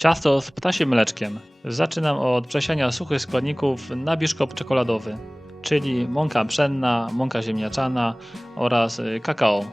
Ciasto z ptasim mleczkiem. Zaczynam od przesiania suchych składników na biszkop czekoladowy, czyli mąka pszenna, mąka ziemniaczana oraz y, kakao.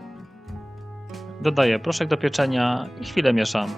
Dodaję proszek do pieczenia i chwilę mieszam.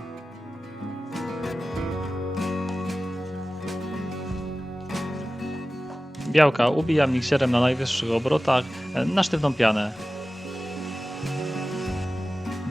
Białka ubijam mikserem na najwyższych obrotach e, na sztywną pianę.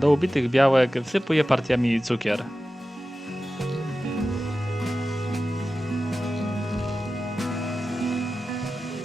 Do ubitych białek wsypuję partiami cukier.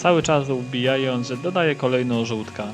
Cały czas ubijając dodaję kolejną żółtka.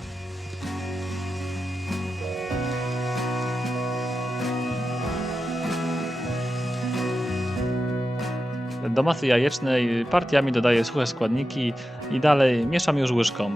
Do masy jajecznej partiami dodaję suche składniki i dalej mieszam już łyżką.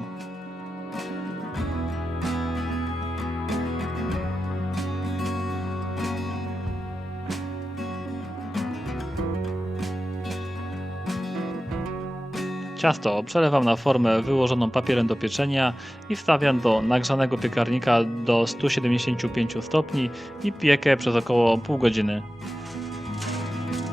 Ciasto przelewam na formę wyłożoną papierem do pieczenia i wstawiam do nagrzanego piekarnika do 175 stopni i piekę przez około pół godziny.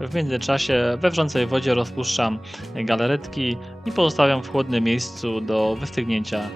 W międzyczasie we wrzącej wodzie rozpuszczam galaretki i pozostawiam w chłodnym miejscu do wystygnięcia.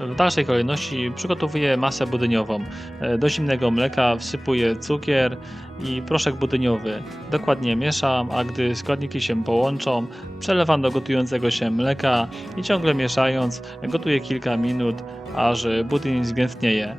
W dalszej kolejności przygotowuję masę budyniową. Do zimnego mleka wsypuję cukier i proszek budyniowy. Dokładnie mieszam, a gdy składniki się połączą, przelewam do gotującego się mleka i ciągle mieszając gotuję kilka minut, aż budyń zgęstnieje.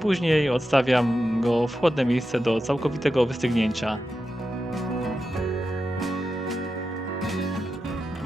Później odstawiam go w chłodne miejsce do całkowitego wystygnięcia.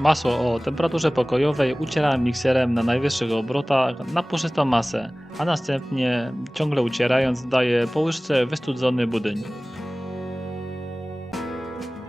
Masło o temperaturze pokojowej ucieram mikserem na najwyższych obrotach na puszystą masę, a następnie ciągle ucierając dodaję po łyżce wystudzony budyń.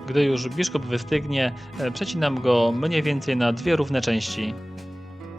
Gdy już biszkopt wystygnie, e, przecinam go mniej więcej na dwie równe części.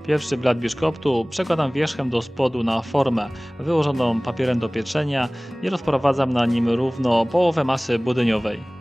Pierwszy blat biszkoptu przekładam wierzchem do spodu na formę wyłożoną papierem do pieczenia i rozprowadzam na nim równo połowę masy budyniowej.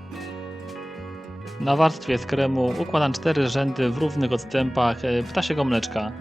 Na warstwie z kremu układam cztery rzędy w równych odstępach e, ptasiego mleczka.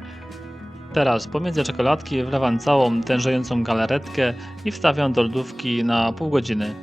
Teraz pomiędzy czekoladki wlewam całą tężejącą galaretkę i wstawiam do lodówki na pół godziny.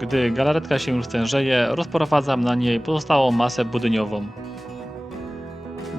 Gdy galaretka się już stężeje, rozprowadzam na niej pozostałą masę budyniową.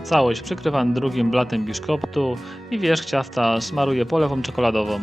Całość przykrywam drugim blatem biszkoptu i wierzch ciasta smaruję polewą czekoladową.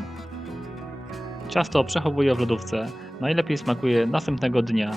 Ciasto przechowuję w lodówce. Najlepiej smakuje następnego dnia.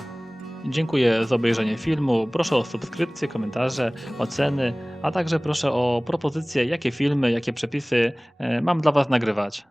Dziękuję za obejrzenie filmu. Proszę o subskrypcję, komentarze, oceny, a także proszę o propozycje, jakie filmy, jakie przepisy e, mam dla Was nagrywać.